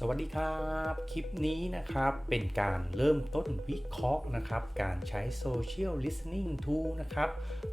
สวัสดีครับ คลิปนี้นะครับเป็นการเริ่มต้นวิเคราะห์นะครับ การใช้ Social Listening Tool นะครับ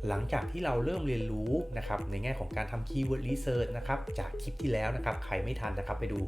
หลังจากที่เราเริ่มเรียนรู้นะครับ ในแง่ของการทำ Keyword Research นะครับ จากคลิปที่แล้วนะครับ ใครไม่ทันนะครับ ไปดู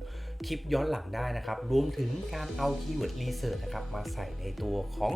คลิปย้อนหลังได้นะครับ รวมถึงการเอา Keyword Research นะครับ มาใส่ในตัวของ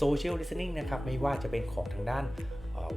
Social Listening นะครับ ไม่ว่าจะเป็นของทางด้าน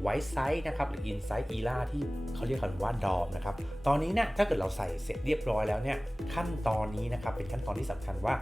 ไวท์ไซต์นะครับหรือ Insight ERA ที่เขาเรียกกันว่าดอมนะครับตอนนี้เนี่ยถ้าเกิดเราใส่เสร็จเรียบร้อยแล้วเนี่ยขั้นตอนนี้นะครับเป็นขั้นตอนที่สำคัญว่า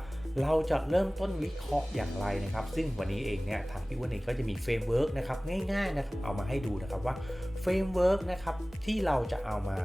เราจะเริ่มต้นวิเคราะห์อย่างไรนะครับ ซึ่งวันนี้เองเนี่ยทางพี่อ้วนเองก็จะมีเฟรมเวิร์กนะครับง่ายๆนะครับเอามาให้ดูนะครับว่าเฟรมเวิร์กนะครับที่เราจะเอามา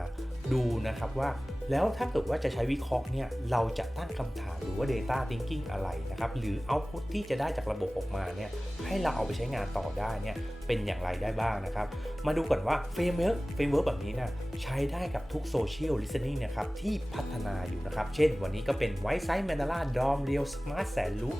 ดูนะครับว่า แล้วถ้าเกิดว่าจะใช้วิเคราะห์เนี่ยเราจะตั้งคำถามหรือว่า Data Thinking อะไรนะครับ หรือ Output ที่จะได้จากระบบออกมาเนี่ยให้เราเอาไปใช้งานต่อได้เนี่ยเป็นอย่างไรได้บ้างนะครับ มาดูก่อนว่าเฟรมเวิร์กเฟรมเวิร์กแบบนี้นะใช้ได้กับทุกโซเชียลลิส t นิ่งนะครับที่พัฒนาอยู่นะครับ เช่นวันนี้ก็เป็น White Side Mandala DOM Real Smart แสนรู้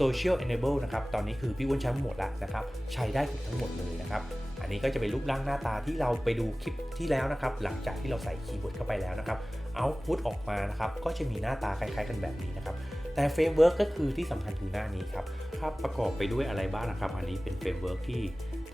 Social Enable นะครับ ตอนนี้คือพี่อ้วนใช้หมดแล้วนะครับ ใช้ได้ทั้งหมดเลยนะครับ อันนี้ก็จะเป็นรูปร่างหน้าตาที่เราไปดูคลิปที่แล้วนะครับ หลังจากที่เราใส่คีย์เวิร์ดเข้าไปแล้วนะครับเอาพุตออกมานะครับ ก็จะมีหน้าตาคล้ายๆกันแบบนี้นะครับ แต่เฟรมเวิร์กก็คือที่สำคัญคือหน้านี้ครับครับประกอบไปด้วยอะไรบ้างนะครับ อันนี้เป็นเฟรมเวิร์กที่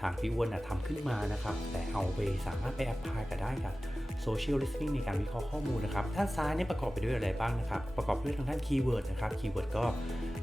ทางพี่อ้วนทำขึ้นมานะครับ แต่เอาไปสามารถไปแอพพลายกันได้กับโซเชียลลิสติ้งในการวิเคราะห์ข้อมูลนะครับด้านซ้ายนี่ประกอบไปด้วยอะไรบ้างนะครับ ประกอบด้วยทางด้านคีย์เวิร์ดนะครับ คีย์เวิร์ดก็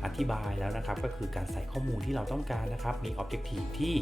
อธิบายแล้วนะครับ ก็คือการใส่ข้อมูลที่เราต้องการนะครับ มี Objective ที่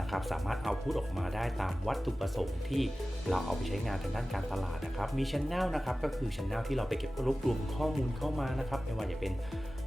นะครับ สามารถเอาพูดออกมาได้ตามวัตถุประสงค์ที่เราเอาไปใช้งานทางด้านการตลาดนะครับ มีช anel นะครับ ก็คือช anel ที่เราไปเก็บรวบรวมข้อมูลเข้ามานะครับ ไม่ว่าจะเป็น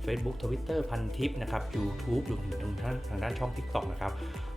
Facebook Twitter พันทิปนะครับ YouTube รวมถึงทางด้านทางด้านช่อง TikTok นะครับ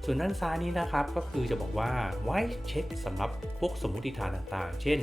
ส่วนด้านซ้ายนี้นะครับ ก็คือจะบอกว่าไว้เช็คสำหรับพวกสมมุติฐานต่างๆ เช่น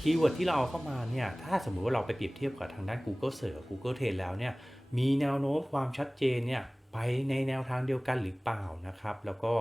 คีย์เวิร์ดที่เราเอาเข้ามาเนี่ย ถ้าสมมุติว่าเราไปเปรียบเทียบกับทางด้าน Google Search กับ Google Trend แล้วเนี่ย มีแนวโน้มความชัดเจนเนี่ยไปในแนวทางเดียวกันหรือเปล่านะครับ แล้วก็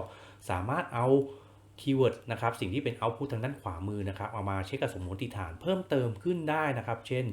สามารถเอาคีย์เวิร์ดนะครับสิ่งที่เป็นเอาพุททางด้านขวามือนะครับเอามาเช็คกับสมมติฐานเพิ่มเติมขึ้นได้นะครับ เช่น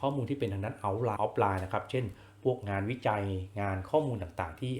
ข้อมูลที่เป็นทางด้านเอาไลน์ออฟไลน์นะครับเช่น พวกงานวิจัยงานข้อมูลต่างๆ ที่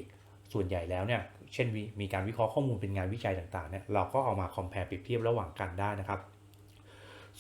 ส่วนใหญ่แล้วเนี่ยเช่นมีการวิเคราะห์ข้อมูลเป็นงานวิจัยต่างๆเนี่ยเราก็เอามาคอมเพลเปรียบเทียบระหว่างกันได้นะครับ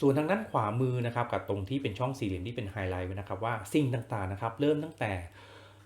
ส่วนทางด้านขวามือนะครับกับตรงที่เป็นช่องสี่เหลี่ยมที่เป็นไฮไลท์ไว้นะครับว่าสิ่งต่างๆนะครับเริ่มตั้งแต่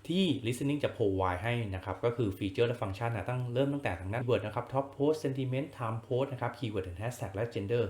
ที่ listening จะ provide ให้นะครับ ก็คือฟีเจอร์และฟังก์ชันนะตั้งเริ่มตั้งแต่ทางด้าน word นะครับ top post sentiment time post นะครับ keyword and hashtag และ gender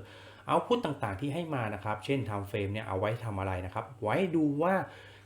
เอาพุทต่างๆ ที่ให้มานะครับ เช่น time frame เนี่ยเอาไว้ทำอะไรนะครับ ไว้ดูว่า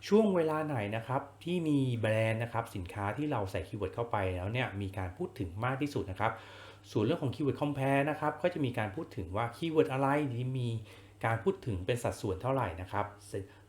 ช่วงเวลาไหนนะครับ ที่มีแบรนด์นะครับสินค้าที่เราใส่คีย์เวิร์ดเข้าไปแล้วเนี่ยมีการพูดถึงมากที่สุดนะครับ ส่วนเรื่องของคีย์เวิร์ด compare นะครับก็จะมีการพูดถึงว่าคีย์เวิร์ดอะไรที่มีการพูดถึงเป็นสัดส่วนเท่าไหร่นะครับ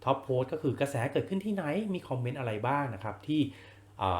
ท็อปโพสก็คือกระแสเกิดขึ้นที่ไหนมีคอมเมนต์อะไรบ้างนะครับที่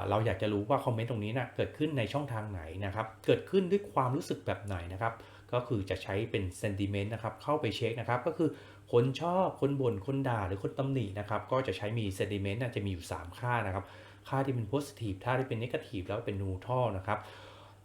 เราอยากจะรู้ว่าคอมเมนต์ตรงนี้นะเกิดขึ้นในช่องทางไหนนะครับเกิดขึ้นด้วยความรู้สึกแบบไหนนะครับก็คือจะใช้เป็นเซนติเมนต์นะครับเข้าไปเช็คนะครับก็คือคนชอบคนบน่นคนด่าหรือคนตำหนินะครับก็จะใช้มีเซนติเมนต์จะมีอยู่ 3 ค่านะครับค่าที่เป็นโพสิทีฟค่าที่เป็นเนกาทีฟแล้วเป็นนูทรัลนะครับ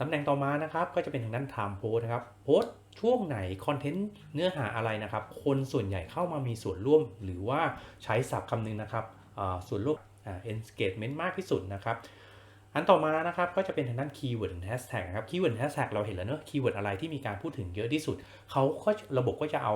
ตำแหน่งต่อมานะครับก็จะเป็นทางด้านไทม์โพสนะครับโพสช่วงไหนคอนเทนต์เนื้อหาอะไรนะครับ คนส่วนใหญ่เข้ามามีส่วนร่วม หรือว่าใช้ศัพท์คำนึงนะครับส่วนร่วม engagement มากที่สุดนะครับ อันต่อมานะครับก็จะเป็นทางด้านคีย์เวิร์ดแฮชแท็กครับคีย์เวิร์ดแฮชแท็กเราเห็นแล้วเนอะคีย์เวิร์ดอะไรที่มีการพูดถึงเยอะที่สุดเขาก็ระบบก็จะเอา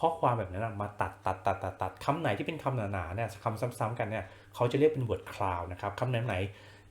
ข้อความแบบนั้นมาตัดตัดตัดตัดตัดคำไหนที่เป็นคำหนาๆเนี่ยคำซ้ำๆกันเนี่ยเขาจะเรียกเป็น word cloud นะครับคำไหนไหน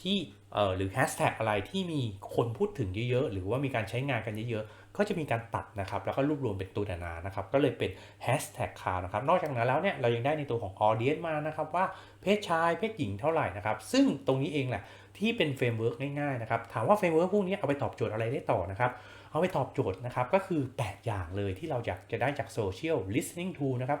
ที่เอ่อหรือแฮชแท็กอะไรที่มีคนพูดถึงเยอะๆ หรือว่ามีการใช้งานกันเยอะๆ ก็จะมีการตัดนะครับ แล้วก็รวบรวมเป็นตัวหนานะครับ ก็เลยเป็นแฮชแท็กคาวนะครับ นอกจากนั้นแล้วเนี่ยเรายังได้ในตัวของออเดียนมานะครับว่าเพศชายเพศหญิงเท่าไหร่นะครับ ซึ่งตรงนี้เองแหละที่เป็นเฟรมเวิร์กง่ายๆนะครับ ถามว่าเฟรมเวิร์กพวกนี้เอาไปตอบโจทย์อะไรได้ต่อนะครับ เอาไปตอบโจทย์นะครับก็คือ 8 อย่างเลยที่เราอยากจะได้จาก Social Listening Tool นะครับ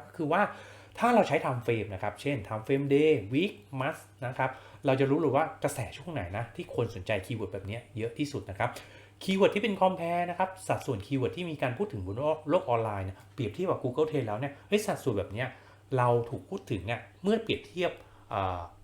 ก็คือว่า ถ้าเราใช้ทำเฟรมนะครับ เช่นทำเฟรม day week month นะครับ เราจะรู้เลยว่ากระแสช่วงไหนนะ ที่คนสนใจคีย์เวิร์ดแบบนี้เยอะที่สุดนะครับ คีย์เวิร์ดที่เป็นคอมเพลนะครับ สัดส่วนคีย์เวิร์ดที่มีการพูดถึงบนโลกออนไลน์เนี่ยเปรียบเทียบกับ Google Trend แล้วเนี่ยเฮ้ยสัดส่วนแบบนี้เราถูกพูดถึงเนี่ยเมื่อเปรียบเทียบ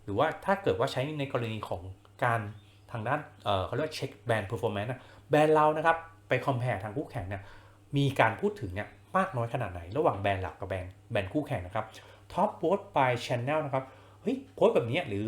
หรือว่าถ้าเกิดว่าใช้ในกรณีของการทางด้านเขาเรียกว่าเช็คแบรนด์เพอร์ฟอร์แมนซ์แบรนด์เรานะครับไปคอมเพลทางคู่แข่งเนี่ยมีการพูดถึงเนี่ย มากน้อยขนาดไหน ระหว่างแบรนด์หลักกับแบรนด์แบรนด์คู่แข่งนะครับท็อปโพสต์ by channel นะครับเฮ้ยโพสต์แบบนี้หรือ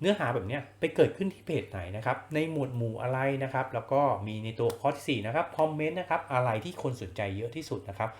เนื้อหาแบบนี้ไปเกิดขึ้นที่เพจไหนนะครับ ในหมวดหมู่อะไรนะครับ แล้วก็มีในตัวข้อที่4นะครับคอมเมนต์นะครับอะไรที่คนสนใจเยอะที่สุดนะครับ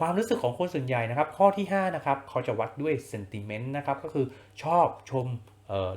ความรู้สึกของคนส่วนใหญ่นะครับ ข้อที่5นะครับเขาจะวัดด้วย sentiment นะครับก็คือชอบชม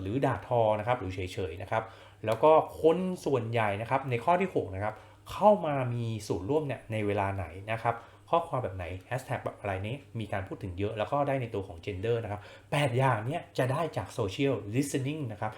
หรือด่าทอนะครับหรือเฉยๆนะครับแล้วก็คนส่วนใหญ่นะครับในข้อที่6นะครับเข้ามามีส่วนร่วมเนี่ยในเวลาไหนนะครับ ข้อความแบบไหนแฮชแท็กแบบอะไรนี้มีการพูดถึงเยอะแล้วก็ได้ในตัวของ gender นะครับ8อย่างเนี้ยจะได้จาก social listening นะครับ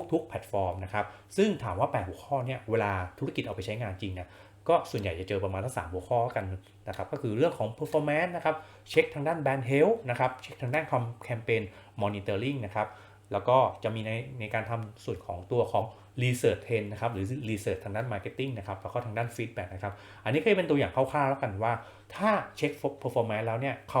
ทุกๆแพลตฟอร์มนะครับซึ่งถามว่า 8 หัวข้อเนี่ยเวลาธุรกิจเอาไปใช้งานจริงเนี่ยก็ส่วนใหญ่จะเจอประมาณทั้งสามหัวข้อกันนะครับก็คือเรื่องของ performance นะครับเช็คทางด้าน brand health นะครับเช็คทางด้าน campaign monitoring นะครับ แล้วก็จะมีในในการทำส่วนของตัวของ research trend นะครับ หรือ research ทางด้าน marketing นะครับ แล้วก็ทางด้าน feedback นะครับ อันนี้ก็จะเป็นตัวอย่างคร่าวๆแล้วกันว่า ถ้าเช็ค performance แล้วเนี่ยเขา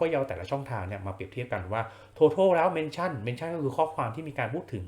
ก็จะเอาแต่ละช่องทางเนี่ยมาเปรียบเทียบกันว่า total แล้ว mention mention ก็คือข้อความที่มีการพูดถึง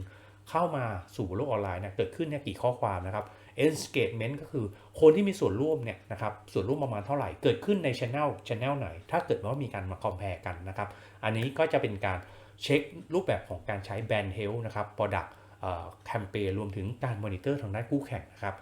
เข้ามาสู่โลกออนไลน์เนี่ยเกิดขึ้นเนี่ยกี่ข้อความนะครับ engagement ก็คือคนที่มีส่วนร่วมเนี่ยนะครับส่วนร่วมประมาณเท่าไหร่ เกิดขึ้นใน channel channel ไหน ถ้าเกิดว่ามีการมา compare กันนะครับ อันนี้ก็จะเป็นการ เช็ครูปแบบของการใช้ brand health นะครับ product แคมเปญรวมถึงการมอนิเตอร์ทางด้านคู่แข่งนะครับ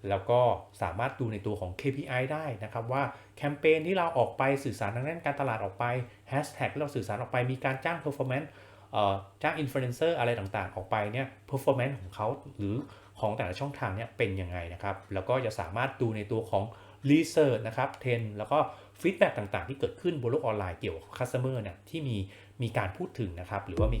แล้วก็สามารถดูในตัวของ KPI ได้นะครับ ว่าแคมเปญที่เราออกไปสื่อสารทางด้านการตลาดออกไปแฮชแท็กที่เราสื่อสารออกไปมีการจ้าง performance เอ่อจ้างอินฟลูเอนเซอร์อะไรต่างๆ ออกไปเนี่ย performance ของเขาหรือของแต่ละช่องทางเนี่ยเป็นยังไงนะครับ แล้วก็จะสามารถดูในตัวของ research นะครับเทรนแล้วก็ ฟีดแบ็ต่างๆ ที่เกิดขึ้นบนโลกออนไลน์เกี่ยวกับ customer เนี่ยที่มีมีการพูดถึงนะครับ หรือว่ามี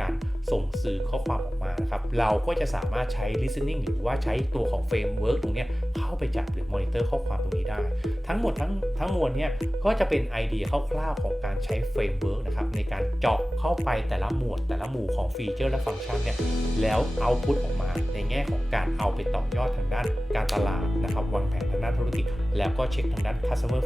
การส่งสื่อข้อความออกมานะครับ เราก็จะสามารถใช้ listening หรือว่าใช้ตัวของ framework ตรงนี้เข้าไปจับหรือ monitor ข้อความตรงนี้ได้ ทั้งหมดทั้งทั้งมวลเนี่ยก็จะเป็นไอเดียคร่าวๆของการใช้ framework นะครับ ในการเจาะเข้าไปแต่ละหมวด แต่ละหมู่ของฟีเจอร์และฟังก์ชันเนี่ยแล้วเอาพุทออกมาในแง่ของการเอาไปต่อยอดทางด้านการตลาดนะครับวางแผนทางด้านธุรกิจ แล้วก็เช็คทางด้าน customer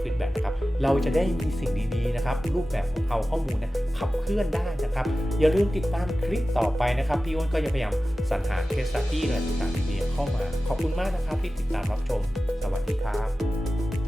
feedback นะครับเราราจะได้มีสิ่งดีๆนะครับ รูปแบบของเอาข้อมูลเนี่ยขับเคลื่อนได้นะครับ อย่าลืมติดตามคลิปต่อไปนะครับ พี่อ้นก็จะพยายามสรรหาเคสตี้อะไรต่างๆดีๆเข้ามา ขอบคุณมากนะครับที่ติดตามรับชม สวัสดีครับ